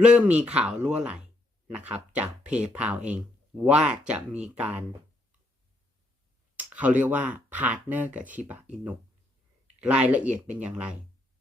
เริ่มมีข่าวรั่วไหลนะครับ จาก PayPal เองว่าจะมีการ เขาเรียกว่าพาร์ทเนอร์กับชิบะอินุรายละเอียดเป็นอย่างไร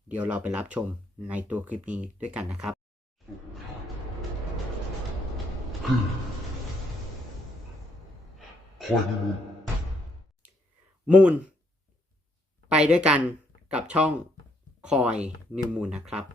เดี๋ยวเราไปรับชมในตัวคลิปนี้ด้วยกันนะครับคอยดูมูล ไปด้วยกันกับช่องคอยนิวมูลนะครับ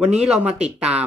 วันนี้เรามาติดตาม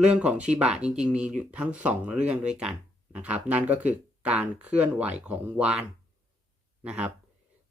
เรื่องของชิบะจริง ๆ มีทั้งสองเรื่องด้วยกันนะครับ นั่นก็คือการเคลื่อนไหวของวานนะครับ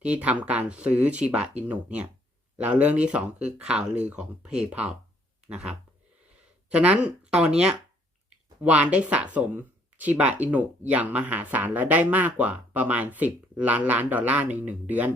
ที่ทำการซื้อชิบะอินุเนี่ยแล้วเรื่องที่สองคือข่าวลือของ PayPal นะครับ ฉะนั้นตอนนี้วานได้สะสมชิบะอินุอย่างมหาศาลและได้มากกว่าประมาณ 10 ล้านล้านดอลลาร์ใน 1 เดือน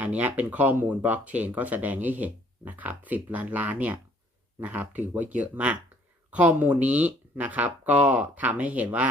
อันนี้เป็นข้อมูลบล็อกเชนก็แสดงให้เห็นนะครับ 10 ล้านล้านเนี่ย นะครับ ถือว่าเยอะมาก ข้อมูลนี้นะครับ ก็ทำให้เห็นว่า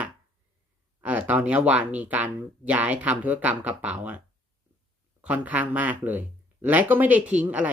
เอ่อตอนนี้วานมีการย้ายทำธุรกรรมกระเป๋าค่อนข้างมากเลย และก็ไม่ได้ทิ้งอะไร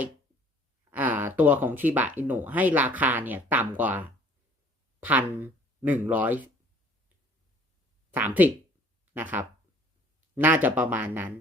อ่าตัวของชิบะอินุให้ราคาเนี่ยต่ำกว่าพันหนึ่งร้อยสามสิบนะครับ น่าจะประมาณนั้น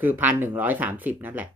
คือพันหนึ่งร้อยสามสิบนั่นแหละ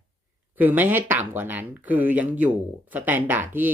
คือไม่ให้ต่ำกว่านั้น คือยังอยู่สแตนดาร์ดที่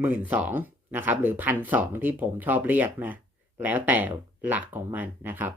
หมื่นสองนะครับ หรือพันสองที่ผมชอบเรียกนะ แล้วแต่หลักของมันนะครับ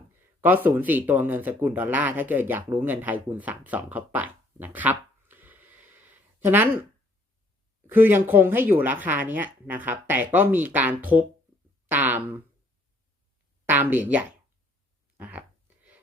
ก็ศูนย์สี่ตัวเงินสกุลดอลลาร์ถ้าเกิดอยากรู้เงินไทยคูณสามสองเข้าไปนะครับ ฉะนั้นคือยังคงให้อยู่ราคาเนี้ยนะครับ แต่ก็มีการทุบตามตามเหรียญใหญ่นะครับ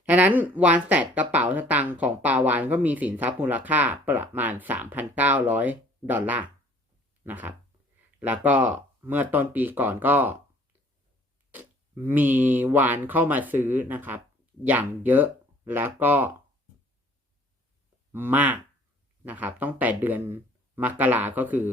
ฉะนั้นวานแซดกระเป๋าสตางค์ของปาวานก็มีสินทรัพย์มูลค่าประมาณ 3,900 ดอลลาร์นะครับ แล้วก็เมื่อต้นปีก่อนก็ มีวานเข้ามาซื้อนะครับ อย่างเยอะแล้วก็มากนะครับตั้งแต่เดือนมกราก็คือ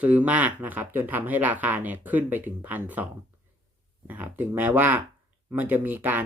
ซื้อมากนะครับ จนทำให้ราคาเนี่ยขึ้นไปถึงพันสองนะครับ ถึงแม้ว่ามันจะมีการ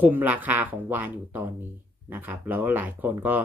คุมราคาของวานอยู่ตอนนี้นะครับ แล้วหลายคนก็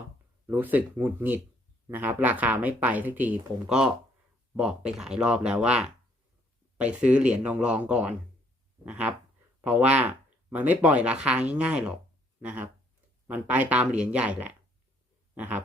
รู้สึกหงุดหงิดนะครับ ราคาไม่ไปสักทีผมก็ บอกไปหลายรอบแล้วว่า ไปซื้อเหรียญรองๆก่อนนะครับ เพราะว่ามันไม่ปล่อยราคาง่ายๆหรอกนะครับ มันไปตามเหรียญใหญ่แหละนะครับ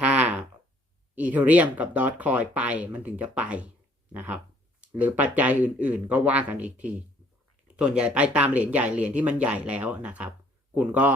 ถ้าอีเทเรียมกับดอทคอยไปมันถึงจะไปนะครับ หรือปัจจัยอื่นๆก็ว่ากันอีกที ส่วนใหญ่ไปตามเหรียญใหญ่เหรียญที่มันใหญ่แล้วนะครับ คุณก็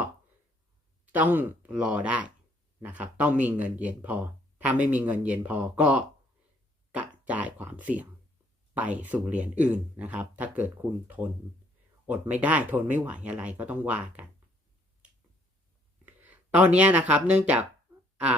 ต้องรอได้นะครับ ต้องมีเงินเย็นพอ ถ้าไม่มีเงินเย็นพอก็ จายความเสี่ยงไปสู่เหรียญอื่นนะครับ ถ้าเกิดคุณทน อดไม่ได้ทนไม่ไหวอะไรก็ต้องว่ากัน ตอนนี้นะครับเนื่องจาก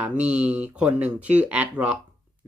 ามีคนหนึ่งชื่อ AdRock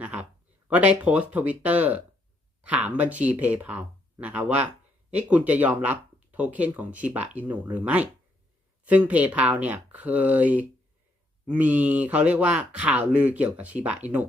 นะครับ ก็ได้โพสต์ทวิตเตอร์ถามบัญชี PayPal นะครับว่าคุณจะยอมรับโทเค็นของชิบะอินุหรือไม่ ซึ่ง PayPal เนี่ยเคยมีเขาเรียกว่าข่าวลือเกี่ยวกับชิบะอินุ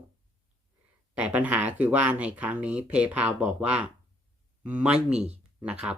แต่ปัญหาคือว่าในครั้งนี้ PayPal บอกว่าไม่มีนะครับ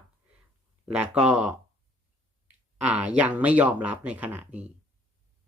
และก็ยังไม่ยอมรับในขณะนี้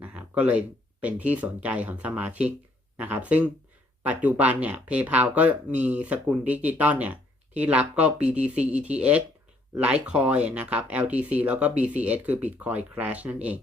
นะครับก็เลยเป็นที่สนใจของสมาชิกนะครับ ซึ่งปัจจุบันเนี่ย PayPal ก็มีสกุลดิจิตอลเนี่ย ที่รับก็ BTC ETH Litecoin นะครับ LTC แล้วก็ BCS คือ Bitcoin Crash นั่นเอง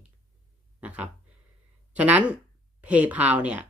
นะครับ ฉะนั้น PayPal เนี่ย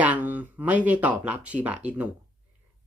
ยังไม่ได้ตอบรับชิบะอินุ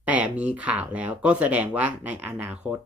แต่มีข่าวแล้วก็แสดงว่าในอนาคต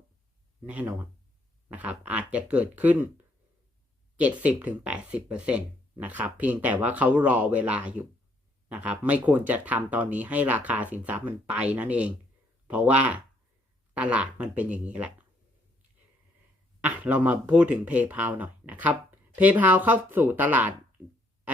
แน่นอนนะครับ อาจจะเกิดขึ้น 70-80%นะครับ เพียงแต่ว่าเขารอเวลาอยู่นะครับ ไม่ควรจะทำตอนนี้ให้ราคาสินทรัพย์มันไปนั่นเอง เพราะว่าตลาดมันเป็นอย่างนี้แหละอะเรามาพูดถึง PayPal หน่อยนะครับ PayPal เข้าสู่ตลาดไอ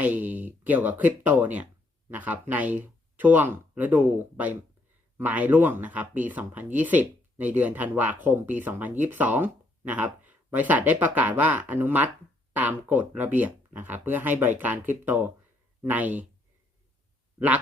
เกี่ยวกับคริปโตเนี่ย นะครับในช่วงฤดูใบไม้ร่วงนะครับปี 2020 ในเดือนธันวาคมปี 2022 นะครับบริษัทได้ประกาศว่าอนุมัติตามกฎระเบียบนะครับเพื่อให้บริการคริปโตในลัก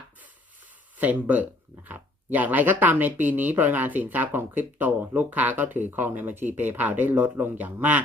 เซมเบิร์กนะครับอย่างไรก็ตามในปีนี้ปริมาณสินทรัพย์ของคริปโต ลูกค้าก็ถือครองในบัญชี PayPal ได้ลดลงอย่างมาก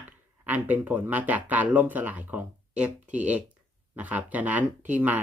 อันเป็นผลมาจากการล่มสลายของ FTX นะครับ ฉะนั้นที่มา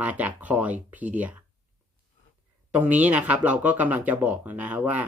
มาจากคอยพีเดียตรงนี้นะครับเราก็กำลังจะบอกนะฮะว่า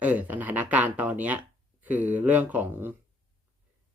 เออสถานการณ์ตอนนี้คือเรื่องของ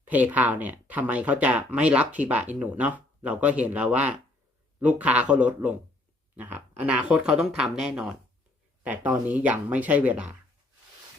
PayPal เนี่ยทำไมเขาจะไม่รับชิบะอินุเนาะเราก็เห็นแล้วว่าลูกค้าเขาลดลงนะครับ อนาคตเขาต้องทำแน่นอน แต่ตอนนี้ยังไม่ใช่เวลา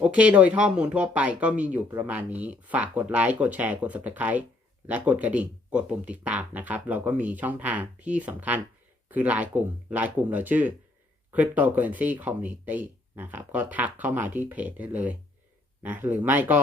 โอเค โดยข้อมูลทั่วไปก็มีอยู่ประมาณนี้ ฝากกดไลค์ กดแชร์ กด subscribe และกดกระดิ่ง กดปุ่มติดตามนะครับ เราก็มีช่องทางที่สำคัญคือไลน์กลุ่มไลน์กลุ่มเราชื่อ Cryptocurrency Community นะครับ ก็ทักเข้ามาที่เพจได้เลยนะหรือไม่ก็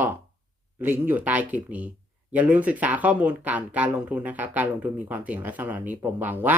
ลิงก์อยู่ใต้คลิปนี้ อย่าลืมศึกษาข้อมูลการการลงทุนนะครับ การลงทุนมีความเสี่ยงและสำหรับนี้ผมหวังว่า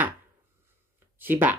ชิบะ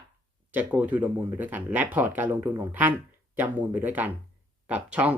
จะ go to the moon ไปด้วยกัน และพอร์ตการลงทุนของท่านจะมูนไปด้วยกัน กับช่อง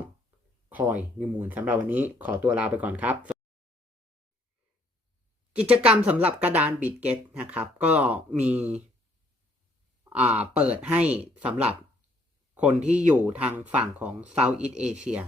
คอยนิมูลสำหรับวันนี้ขอตัวลาไปก่อนครับ กิจกรรมสำหรับกระดานบิดเกตนะครับ ก็มีอ่าเปิดให้สำหรับคนที่อยู่ทางฝั่งของ Southeast Asia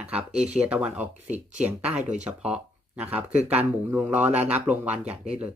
นะครับเอเชียตะวันออกเฉียงใต้โดยเฉพาะนะครับ คือการหมุนวงล้อและรับรางวัลใหญ่ได้เลย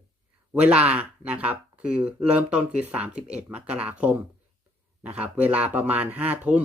เวลานะครับคือเริ่มต้นคือ 31 มกราคมนะครับ เวลาประมาณ 5 ทุ่ม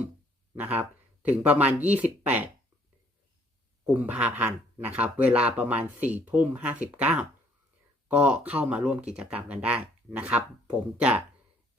นะครับ ถึงประมาณ 28 กุมภาพันธ์นะครับ เวลาประมาณ 4 ทุ่ม 59 ก็เข้ามาร่วมกิจกรรมกันได้นะครับ ผมจะ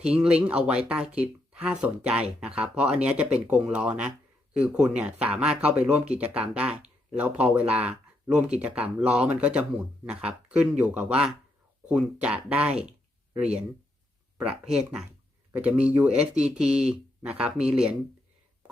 ทิ้งลิงก์เอาไว้ใต้คลิปถ้าสนใจนะครับ เพราะอันนี้จะเป็นกงล้อนะ คือคุณเนี่ยสามารถเข้าไปร่วมกิจกรรมได้ แล้วพอเวลาร่วมกิจกรรมล้อมันก็จะหมุนนะครับ ขึ้นอยู่กับว่า คุณจะได้เหรียญประเภทไหน ก็จะมี USDT นะครับ มีเหรียญ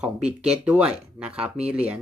ของ Bitget ด้วยนะครับ มีเหรียญ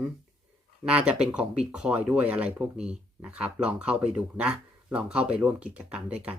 น่าจะเป็นของ Bitcoin ด้วยอะไรพวกนี้นะครับ ลองเข้าไปดูนะ ลองเข้าไปร่วมกิจกรรมด้วยกัน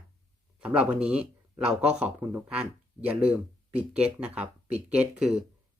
สำหรับวันนี้เราก็ขอบคุณทุกท่าน อย่าลืมปิดเกตนะครับปิดเกตคือ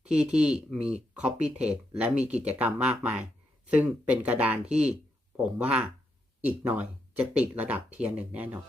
ที่ที่มี Copy t a ท e และมีกิจกรรมมากมาย ซึ่งเป็นกระดานที่ผมว่าอีกหน่อยจะติดระดับเทียร์หนึ่งแน่นอน